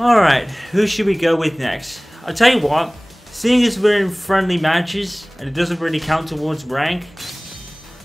Alright, who should we go with next? I'll tell you what, seeing as we're in friendly matches and it doesn't really count towards rank,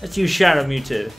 let's use Shadow Mewtwo.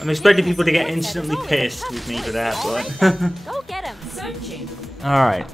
I'm expecting people to get instantly pissed with me for that, but... Go get him. Alright.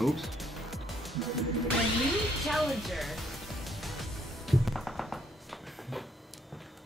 Oops. A new challenger.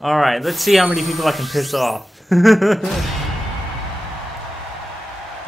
Alright, let's see how many people I can piss off.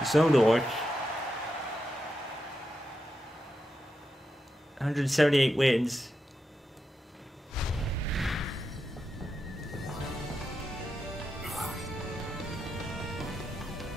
Zonor. 178 wins.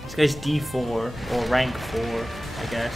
This guy's D4, or rank 4, I guess.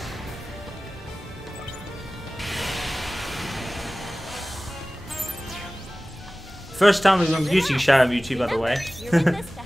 First time I'm using Shadow Mewtwo, by the way.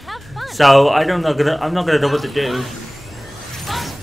So I don't know. Gonna, I'm not gonna know what to do.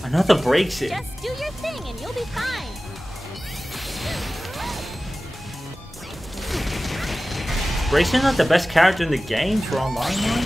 Another Braixen. Just do your thing and you'll be fine. Is not the best character in the game for online. One?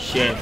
Shit.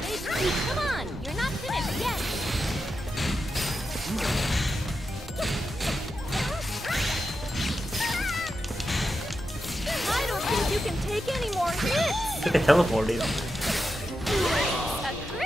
Look at teleporting.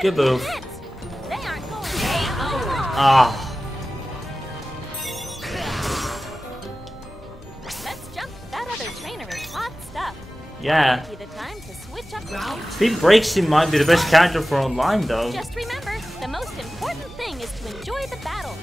Good move. hit. They aren't going to last long. Ah, Let's jump. That other trainer is hot stuff. yeah. Be the time to switch up. Pete Braixen might be the best character for online though. Just remember, the most important thing is to enjoy the battle.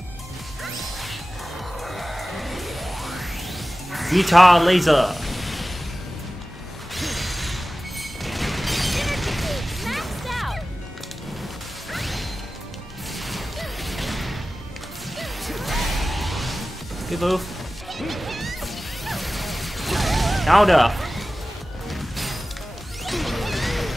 Vital Laser.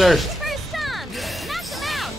Burst. First time, knock him out.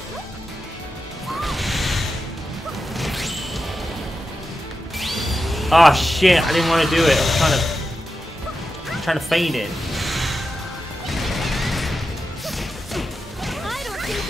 Oh shit! I didn't want to do it. I was trying to, trying to feign it.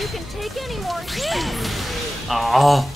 You can take any more hits. Ah. Oh,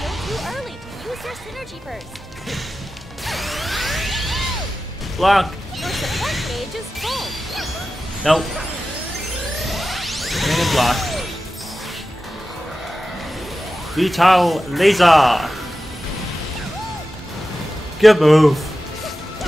Still too early to use your synergy burst. block. Your support gauge is full. Nope. A block. Vital Laser. Good move. They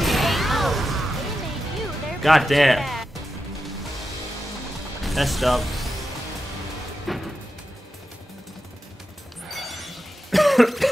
made you their God damn. Bad. Messed up.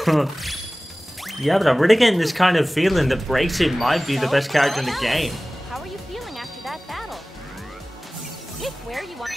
yeah, but I'm really getting this kind of feeling that Braixen might be the best character in the game. How are you feeling after that battle? Pick where you want.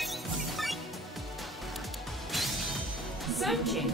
Searching.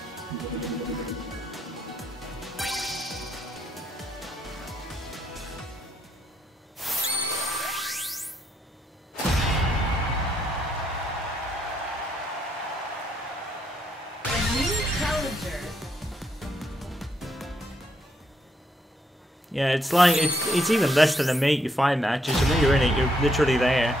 Yeah, it's like it's it's even less than a mate you find matches. And when you're in it, you're literally there.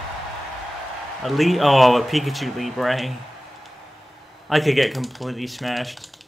A Le oh, a Pikachu Libre. I could get completely smashed.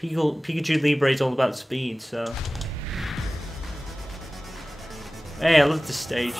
Pikachu, Libre is all about speed, so. Hey, I love the stage.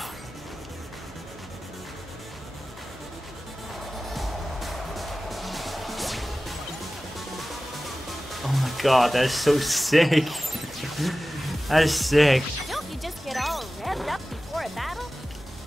Oh my god, that's so sick. that is sick. Don't you just get all revved up before a battle?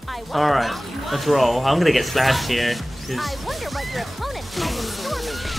I Alright, let's roll. I'm gonna get smashed here. I wonder what your opponent has in store for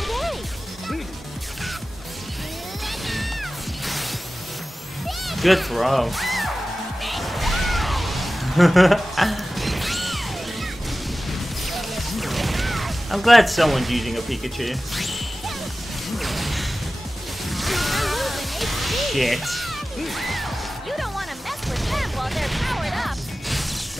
today. Good throw. I'm glad someone's using a Pikachu. You're losing HP. Shit.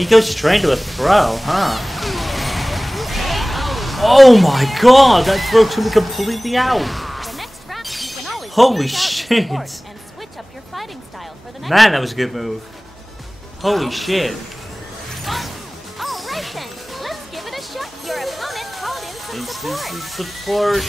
He goes straight to a throw, huh? Oh my god, that throw took me completely out. The next round, you can always Holy switch out your shit. support And switch up your fighting style for the next Man, that was a good move. Holy oh. shit. All right then, let's give it a shot. Your opponent called in some Instances support. support.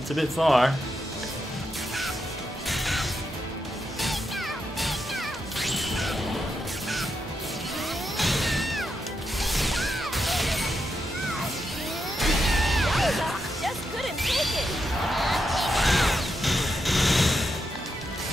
It's a bit far.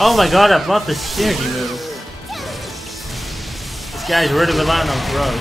Oh my god, I bought the synergy move. This guy's really relying on over.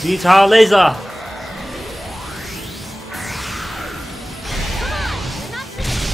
Vital laser!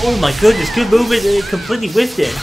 Oh my goodness, good move, it, it uh, completely whiffed it.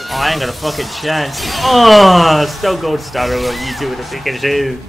Oh, I ain't got a fucking chance. Oh, still gold Starter, what you do with a Pikachu?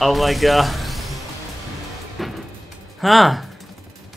Oh my god. Huh.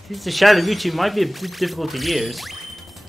Since the Shadow Mewtwo might be a bit difficult to use.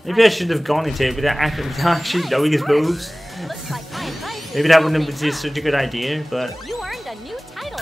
Maybe I should have gone into it without actually, knowing his moves. Looks like my advice is Maybe that wouldn't have been such a good idea, but You earned a new title.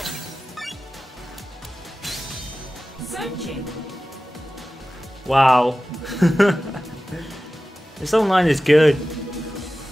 Wow. this online is good.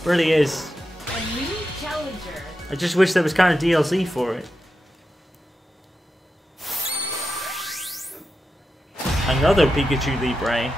Really is. A new challenger. I just wish there was kind of DLC for it. Another Pikachu Libre.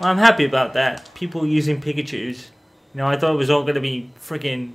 Well, I'm happy about that. People using Pikachus. You know, I thought it was all gonna be freaking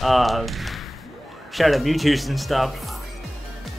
uh, Shadow Mewtwo's and stuff.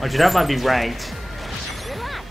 Actually, that might be ranked. Relax.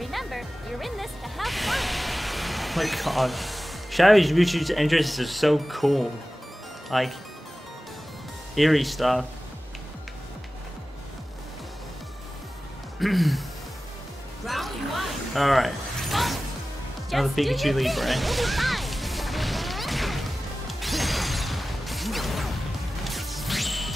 Remember, you're in this to have fun. Oh my god. Shadow Mewtwo's entrances are so cool. Like, eerie stuff. Alright. Another Just do your Pikachu thing, Libre. You'll be fine.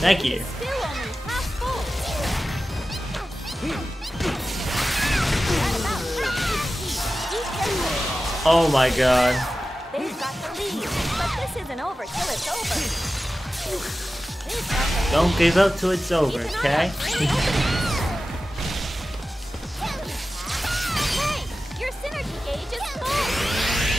Thank you. Still only half full. Right about half. Be careful. Oh my god. They've got the lead, but this isn't over till it's over. Don't give up till it's over, okay?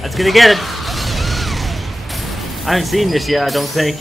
That's gonna get it. I haven't seen this yet, I don't think.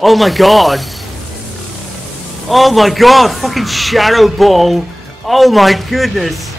Oh my god. Oh my god, fucking Shadow Ball. Oh my goodness.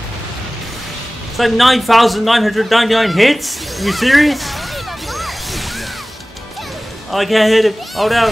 It's like 9,999 hits? Are you serious? Only the mark. Oh, I can't hit him. Oh no.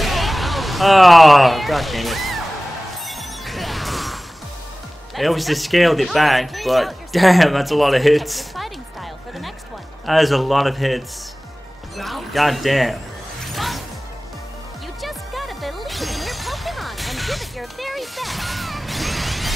Oh, god dang it. They obviously scaled it back, but damn, that's a lot of hits. fighting style for the next one. That is a lot of hits. God damn. You just gotta believe in your Pokemon and give it your very best.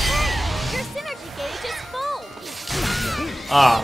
Hey, your synergy gauge is full. Ah.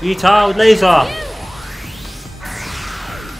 Vital laser.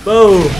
Boom.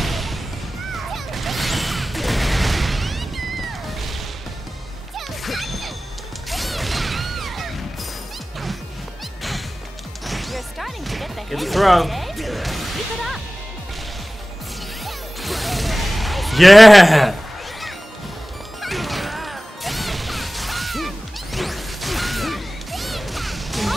You're starting to get the throw. eh? Keep it up. Yeah.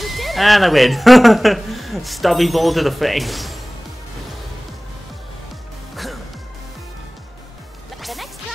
You did it. And I win. Stubby ball to the face.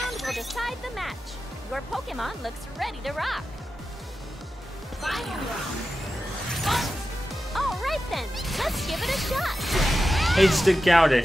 Round will decide the match. Your Pokemon looks ready to rock. final round. Oh, all right then, let's give it a shot. Instant counter.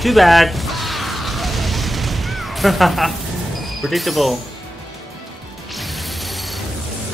Too bad. Predictable.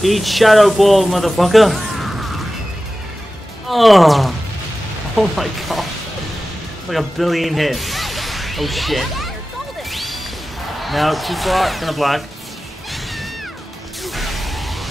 Eat Shadow Ball, motherfucker. Oh. Oh my god. Like a billion hits. Oh shit. You're golden. No, too far. Gonna block.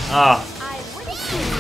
Ah, I wouldn't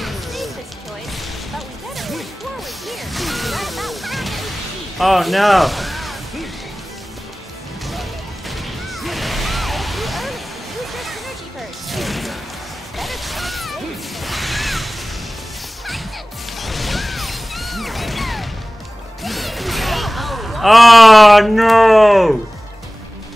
Oh no!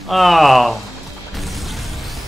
Oh.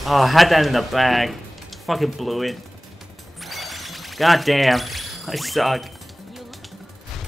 Oh, I had that in the bag. Fucking blew it. God damn. I suck.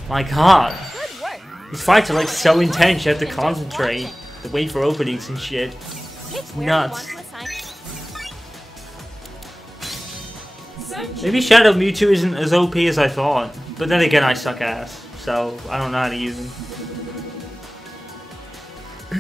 My god. These fights are like so intense, you have to concentrate. To wait for openings and shit. Where nuts. Maybe Shadow Mewtwo isn't as OP as I thought. But then again, I suck ass. So, I don't know how to use him. Yeah,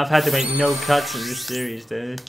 I've had to make no cuts in this series, dude.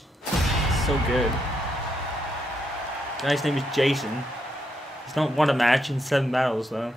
So good. Guy's name is Jason. He's not won a match in seven battles, though.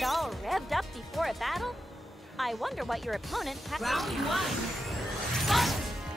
Get all revved up before a battle? I wonder what your opponent has. Round one.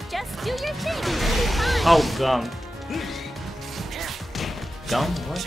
Just do your thing. You'll be fine. Oh, gum. Gum? What?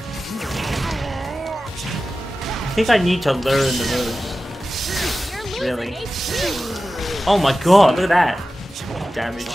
I think I need to learn the moves. Really? Oh my god, look at that. Damage.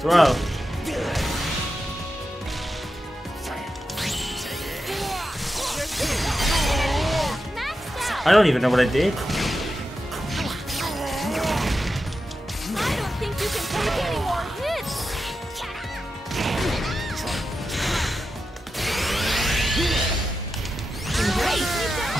Throw. I don't even know what I did.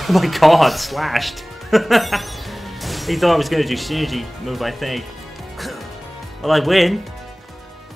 Oh my god, slashed. he thought I was gonna do synergy move, I think. Well, I win.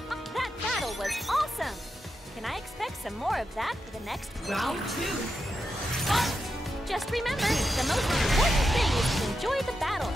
That battle was awesome. Can I expect some more of that for the next? Round two. Just remember, the most important thing is to enjoy the battle.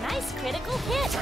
Nice critical hit.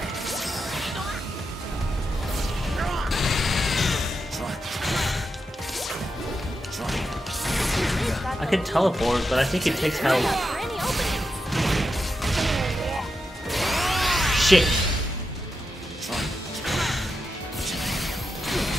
I can teleport, but I think it takes health. For any openings. Shit.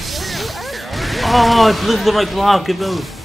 Still too early. Oh, I blew the right block. Good move.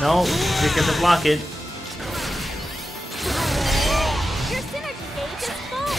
No, you get to block it. Your synergy gauge is full.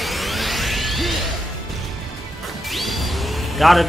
Got it.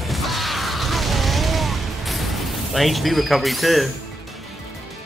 My HP recovery too.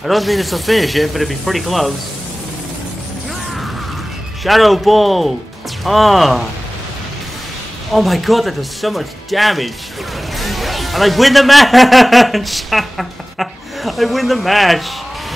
I don't think this will finish it, but it'd be pretty close. Shadow Ball! Ah! Oh my god, that does so much damage! And I win the match! I win the match!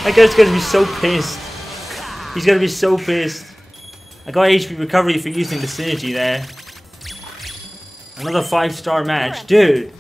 That guy's gonna be so pissed. He's gonna be so pissed. I got HP recovery for using the synergy there. Another five star match. Dude!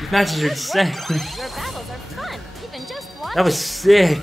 These matches are insane. Are fun, even just watching. That was sick.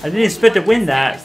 I didn't expect to win that,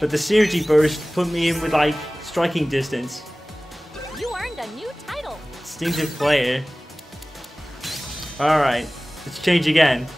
but the synergy burst put me in with like striking distance. You earned a new title. Instinctive player. Alright, let's change again.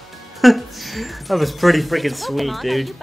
that was pretty freaking sweet, Pokemon Are you dude.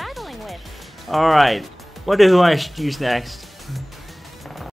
Alright, wonder who I should use next.